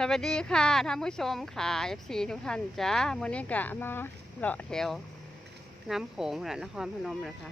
สวัสดีค่ะท่านผู้ชมค่ะ FC ทุกท่านจ้าวันนี้กะมาเลาะแถว น้ำโขงแหละนครพนมเลยค่ะ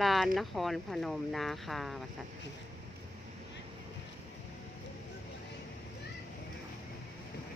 ลานนครพนมนาคาวัสัต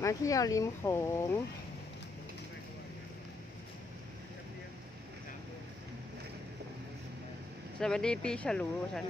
มาเที่ยวริมโขงสวัสดีปีฉลูฉัน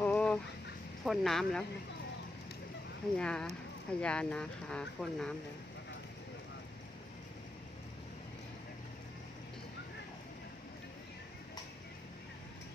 อ้พ่นน้ำแล้วพญาพญานาคาพ่นน้ำแล้ว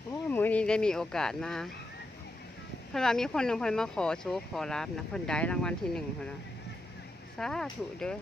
โอ้มือนี้ได้มีโอกาสมาเพราะว่ามีคนหนึ่งเพิ่นมาขอโชว์ขอรับนะเพิ่นได้รางวัลที่หนึ่งเพิ่นนะสาธุเด้อ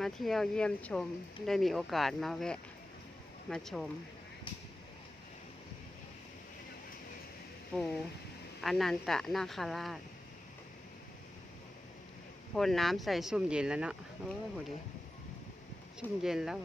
มาเที่ยวเยี่ยมชม ได้มีโอกาสมาแวะ มาชม ปู่อนันตะนาคาราชพ่นน้ำใส่ซุ่มเย็นแล้วเนาะโอ้โหดิซุ่มเย็นแล้ว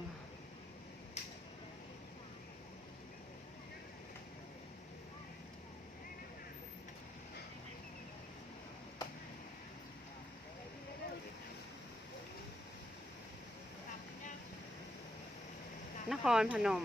นครพนม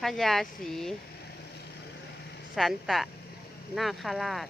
พญาศรีสันตะนาคราช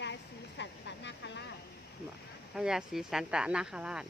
ยายศรีสัตตนาคราชพญาศรีสันตะนาคราช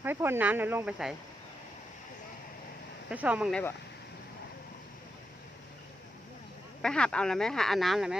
เฮ้ยพ่นน้ำเลยลงไปใส่ ไปซองมึงได้บ่ ไป หับเอาแล้วไหมหาอาน้ำแล้วไหม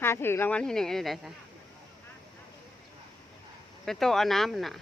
หาถือรางวัลที่หนึ่งอะไรได้ซะไปโตเอาน้ำมันน่ะ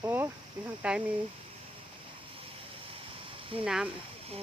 โอ้มีทางใต้มีนี่น้ำโอ้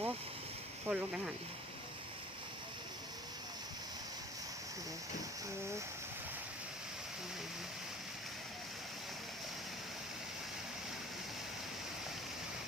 พ่นลงไปหันเดี๋ยวเออ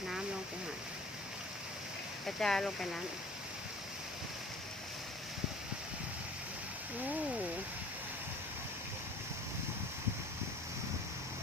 น้ำลงไปหันกระจายลงไปนั้นโอ้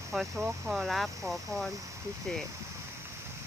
ขอโชคขอลาบขอพรพิเศษ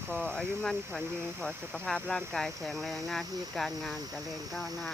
ขออายุมั่นขวัญยืนขอสุขภาพร่างกายแข็งแรงหน้าที่การงานเจริญก้าวหน้า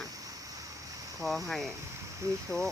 ขอให้มีโชค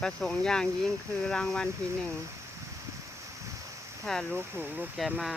ประสงค์อย่างยิ่งคือรางวัลที่หนึ่ง ถ้าลูกถูกลูกจะมา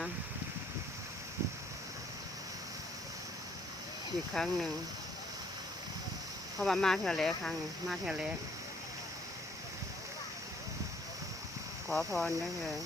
อีกครั้งหนึ่งเพราะว่ามาเท่าแรกครั้งมาเท่าแรกขอพรได้เลย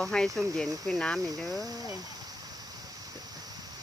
อให้ซุ่มเย็นคือน้ำนี่เด้อ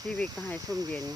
ชีวิตก็ให้ซุ่มเย็น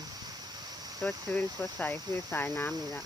สดชื่นสดใสคือสายน้ำนี่ละ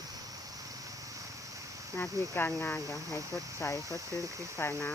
หน้าที่การงานก็ให้สดใสสดชื่นคือสายน้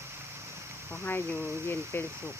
ำขอให้อยู่เย็นเป็นสุข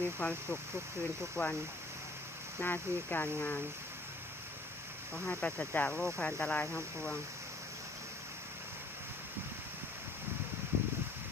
มีความสุขทุกคืนทุกวัน หน้าที่การงานขอให้ปราศจากโรคภัยอันตรายทั้งปวง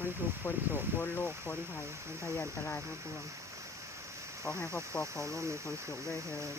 พ้นทุกข์พ้นโศกพ้นโรคพ้นภัยพ้นพยันตรายทั้งปวง ขอให้ครอบครัวของลูกมีความสุขด้วยเถิด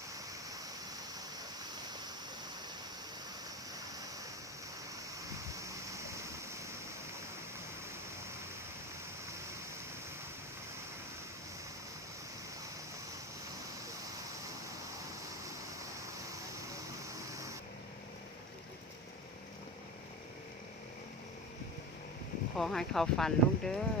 ขอให้เขาฟันลูกเด้อ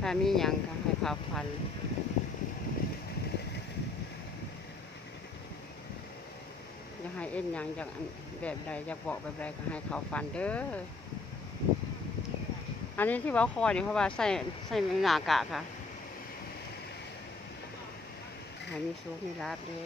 ถ้ามีหยังก็ให้เขาฟัน อยากให้เอ็นหยังจากแบบใดอยากบอกแบบใดก็ให้เขาฟันเด้อ อันนี้ที่ว่าคอเนี่ยเพราะว่าใส่ใส่หน้ากากค่ะให้มีสุขมีลาบเด้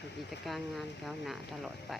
อกิจการงานก้าวหน้าตลอดไป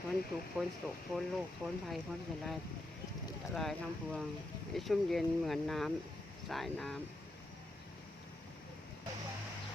พ้นทุกข์พ้นโศกพ้นโรคพ้นภัยพ้นเวลาอันตรายทั้งปวงให้ชุ่มเย็นเหมือนน้ำสายน้ำ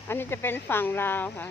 อันนี้จะเป็นฝั่งลาวค่ะ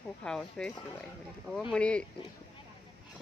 ภูเขาสวยๆโอ้มื้อนี้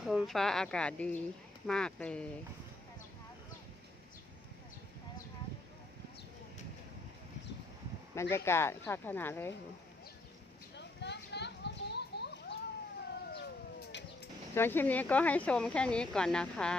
ลมฟ้าอากาศดีมากเลยบรรยากาศคักขนาดเลย ส่วนคลิปนี้ก็ให้ชมแค่นี้ก่อนนะคะ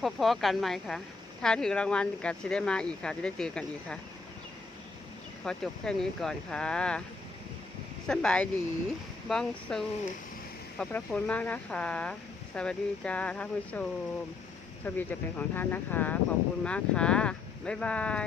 พบพอกันใหม่ค่ะถ้าถึงรางวัลก็จะได้มาอีกค่ะ จะได้เจอกันอีกค่ะ ขอจบแค่นี้ก่อนค่ะสบายดีบ้องซูขอบพระคุณมากนะคะ สวัสดีจ้าท่านผู้ชมโชคดีจะเป็นของท่านนะคะ ขอบคุณมากค่ะ บ๊ายบาย